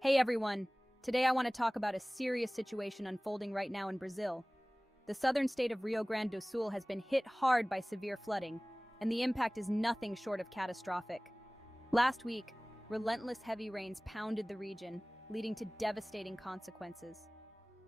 Hey everyone! Today I want to talk about a serious situation unfolding right now in Brazil. The southern state of Rio Grande do Sul has been hit hard by severe flooding, and the impact is nothing short of catastrophic. Last week, relentless heavy rains pounded the region, leading to devastating consequences.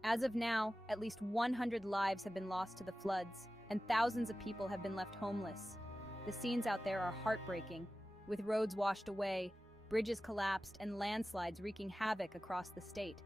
As of now, at least 100 lives have been lost to the floods, and thousands of people have been left homeless. The scenes out there are heartbreaking, with roads washed away, bridges collapsed, and landslides wreaking havoc across the state.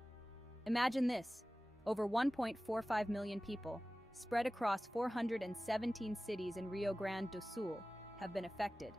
Imagine this over 1.45 million people, spread across 417 cities in Rio Grande do Sul, have been affected.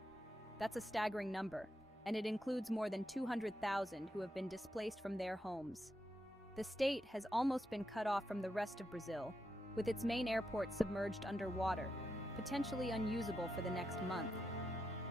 That's a staggering number, and it includes more than 200,000 who have been displaced from their homes. The state has almost been cut off from the rest of Brazil, with its main airport submerged underwater, potentially unusable for the next month.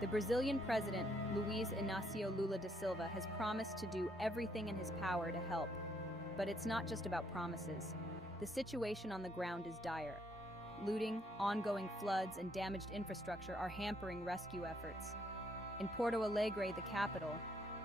The Brazilian president, Luiz Inácio Lula da Silva, has promised to do everything in his power to help. But it's not just about promises. The situation on the ground is dire. Looting, ongoing floods, and damaged infrastructure are hampering rescue efforts. In Porto Alegre, the capital,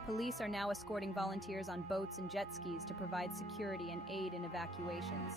police are now escorting volunteers on boats and jet skis to provide security and aid in evacuations.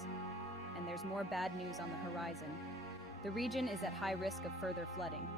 And there's more bad news on the horizon. The region is at high risk of further flooding.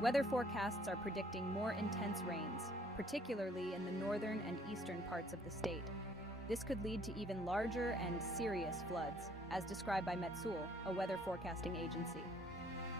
Weather forecasts are predicting more intense rains, particularly in the northern and eastern parts of the state. This could lead to even larger and serious floods, as described by Metsul, a weather forecasting agency.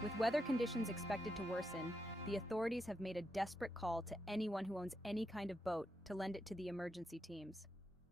With weather conditions expected to worsen, the authorities have made a desperate call to anyone who owns any kind of boat to lend it to the emergency teams.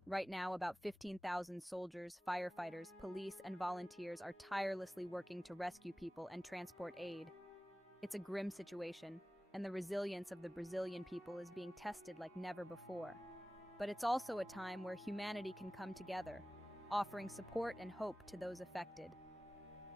Right now, about 15,000 soldiers, firefighters, police, and volunteers are tirelessly working to rescue people and transport aid. It's a grim situation, and the resilience of the Brazilian people is being tested like never before. But it's also a time where humanity can come together, offering support and hope to those affected.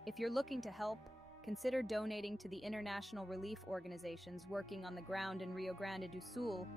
If you're looking to help, consider donating to the international relief organizations working on the ground in Rio Grande do Sul.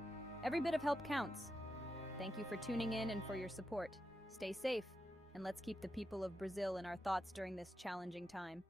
Every bit of help counts. Thank you for tuning in and for your support. Stay safe, and let's keep the people of Brazil in our thoughts during this challenging time.